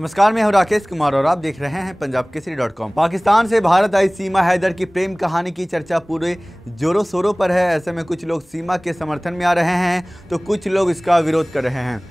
नमस्कार, मैं हूँ राकेश कुमार और आप देख रहे हैं पंजाब केसरी डॉट कॉम। पाकिस्तान से भारत आई सीमा हैदर की प्रेम कहानी की चर्चा पूरे जोरों शोरों पर है। ऐसे में कुछ लोग सीमा के समर्थन में आ रहे हैं तो कुछ लोग इसका विरोध कर रहे हैं।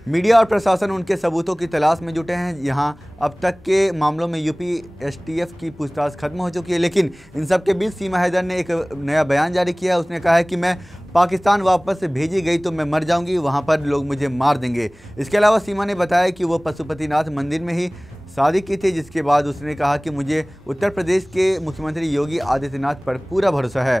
मीडिया और प्रशासन उनके सबूतों की तलाश में जुटे हैं। यहाँ अब तक के मामलों में यूपी एसटीएफ की पूछताछ खत्म हो चुकी है, लेकिन इन सब के बीच सीमा हैदर ने एक नया बयान जारी किया उसने कहा है कि मैं पाकिस्तान वापस भेजी गई तो मैं मर जाऊँगी, वहाँ पर लोग मुझे मार देंगे। इसके अलावा सीमा ने बताया कि वो पशुपतिनाथ मंदिर में ही शादी की थी, जिसके बाद उसने कहा कि मुझे उत्तर प्रदेश के मुख्यमंत्री योगी आदित्यनाथ पर पूरा भरोसा है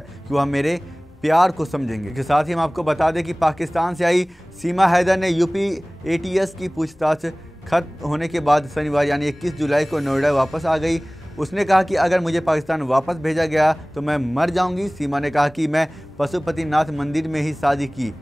कि वह मेरे प्यार को समझेंगे। इसके साथ ही हम आपको बता दें कि पाकिस्तान से आई सीमा हैदर ने यूपी एटीएस की पूछताछ खत्म होने के बाद शनिवार, यानी 21 जुलाई को नोएडा वापस आ गई। उसने कहा कि अगर मुझे पाकिस्तान वापस भेजा गया तो मैं मर जाऊँगी। सीमा ने कहा कि मैं पशुपतिनाथ मंदिर में ही शादी की।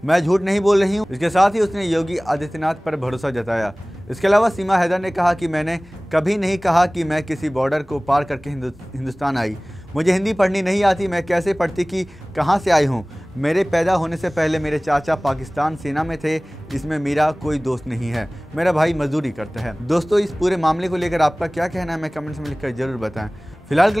मैं झूठ नहीं बोल रही हूँ। इसके साथ ही उसने योगी आदित्यनाथ पर भरोसा जताया। इसके अलावा सीमा हैदर ने कहा कि मैंने कभी नहीं कहा कि मैं किसी बॉर्डर को पार करके हिंदुस्तान आई। मुझे हिंदी पढ़नी नहीं आती, मैं कैसे पढ़ती कि कहाँ से आई हूँ? मेरे पैदा होने से पहले मेरे चाचा पाकिस्तान सेना में थे, इसमें मेरा कोई दोस्त नहीं है। मेरा भाई मजदूरी करता है। दोस्तों, इस पूरे मामले को लेकर आपका क्या कहना है? मैं कमेंट्स में लिखकर ज़रूर बताएँ। फ़िलहाल के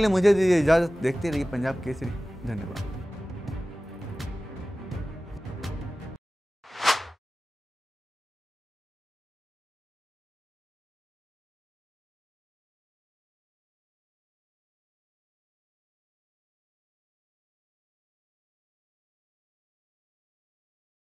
लिए मुझे दीजिए इजाज़त। देखते रहिए पंजाब केसरी। धन्यवाद।